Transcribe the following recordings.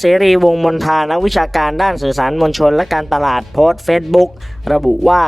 เสรีวงมนทานักวิชาการด้านสื่อสารมวลชนและการตลาดโพสต์เฟซบุ๊กระบุว่า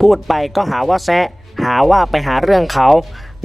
พูดไปก็หาว่าแซะ หาว่าไปหาเรื่องเขา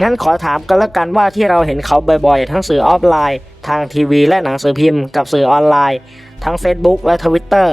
งั้นขอถามกันละกันว่าที่เราเห็นเขาบ่อยๆ ทั้งสื่อออฟไลน์ ทางทีวีและหนังสือพิมพ์กับสื่อออนไลน์ ทั้ง Facebook และ Twitter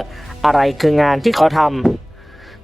อะไรคืองานที่เขาทำ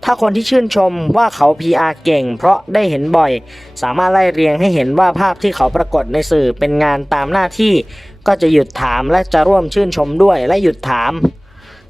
ถ้าคนที่ชื่นชมว่าเขา PR เก่ง เพราะได้เห็นบ่อย สามารถไล่เรียงให้เห็นว่าภาพที่เขาปรากฏในสื่อเป็นงานตามหน้าที่ ก็จะหยุดถามและจะร่วมชื่นชมด้วยและหยุดถาม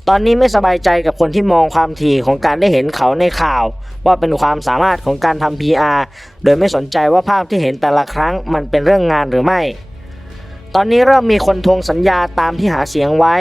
ตอนนี้ไม่สบายใจกับคนที่มองความถี่ของการได้เห็นเขาในข่าว ว่าเป็นความสามารถของการทำ PR โดยไม่สนใจว่าภาพที่เห็นแต่ละครั้งมันเป็นเรื่องงานหรือไม่ ตอนนี้เริ่มมีคนทวงสัญญาตามที่หาเสียงไว้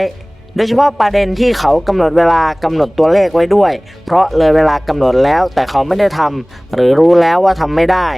โดยเฉพาะประเด็นที่เขากำหนดเวลากำหนดตัวเลขไว้ด้วย เพราะเลยเวลากำหนดแล้วแต่เขาไม่ได้ทำหรือรู้แล้วว่าทำไม่ได้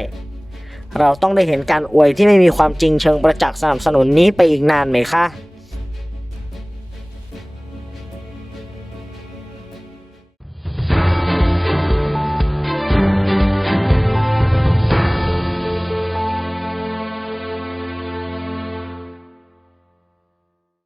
เราต้องได้เห็นการอวยที่ไม่มีความจริงเชิงประจักษ์สนับสนุนนี้ไปอีกนานไหมคะ